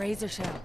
razor shell.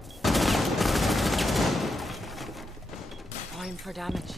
Prime for damage.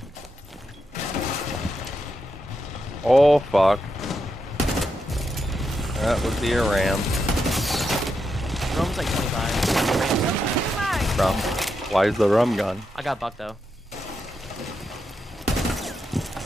Oh fuck. That would be a ram. Rome's like 25. Rum. Why is the rum gun? I got buck though.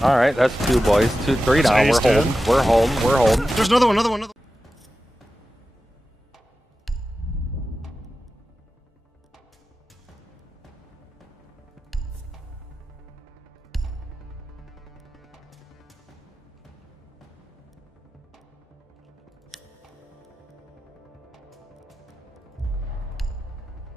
Alright, that's two boys. Two three That's down. We're holding. We're holding. We're holding. There's another one, another one, another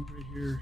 Anybody here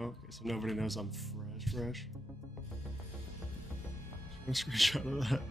Okay, so nobody knows I'm fresh, fresh. A screenshot of that.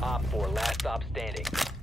Op 4, last stop standing.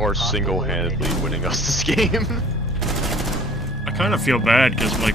Are single-handedly winning us this game. I kind of feel bad because like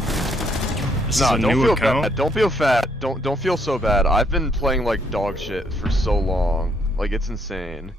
this nah, is a don't new feel account. bad. Don't feel fat. Don't don't feel so bad. I've been playing like dog shit for so long. Like it's insane.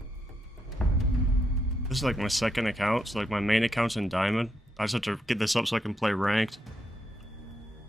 This is like my second account, so like my main account's in Diamond. I just have to get this up so I can play ranked.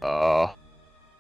Uh,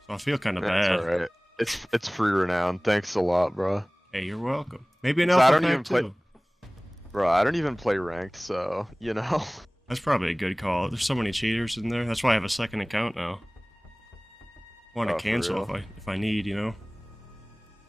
So I feel kind of bad. alright. It's it's free renown. Thanks a lot, bro. Hey, you're welcome. Maybe an So I don't even play- too. Bro, I don't even play ranked, so you know. That's probably a good call. There's so many cheaters in there. That's why I have a second account now. Want to Oh, for cancel if I if I need, you know.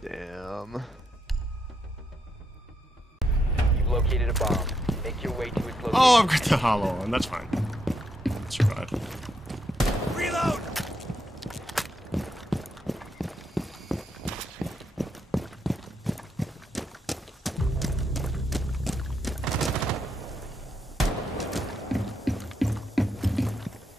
Damn. You've located a bomb. Make your way to its location. Oh, I've got the hollow on. That's fine. Survive.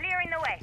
Clearing the way.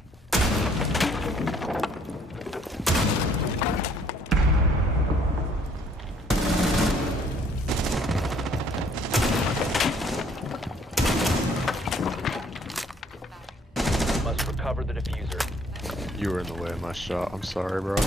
Must recover the defuser. You were in the way of my shot. I'm sorry, bro. The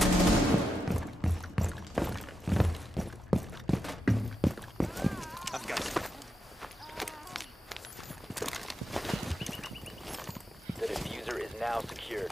defuser is now secured.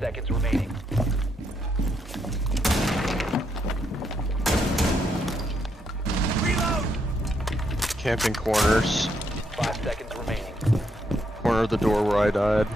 seconds remaining. Reload! Camping corners. Five seconds remaining. Corner of the door where I died.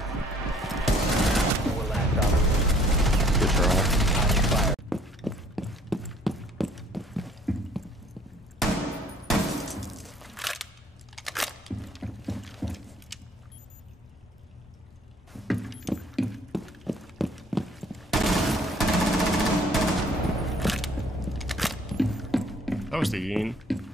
The Yin.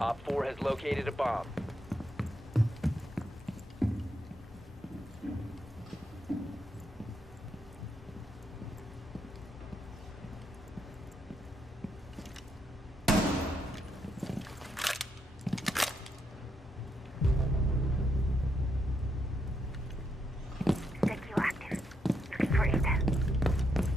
Op 4 has located a bomb.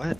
What?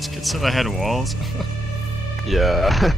This kid said I had walls. yeah.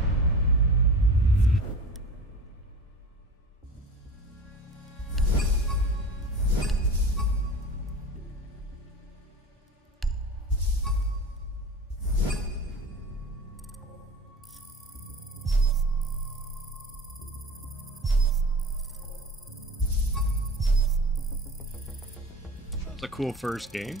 cool first game.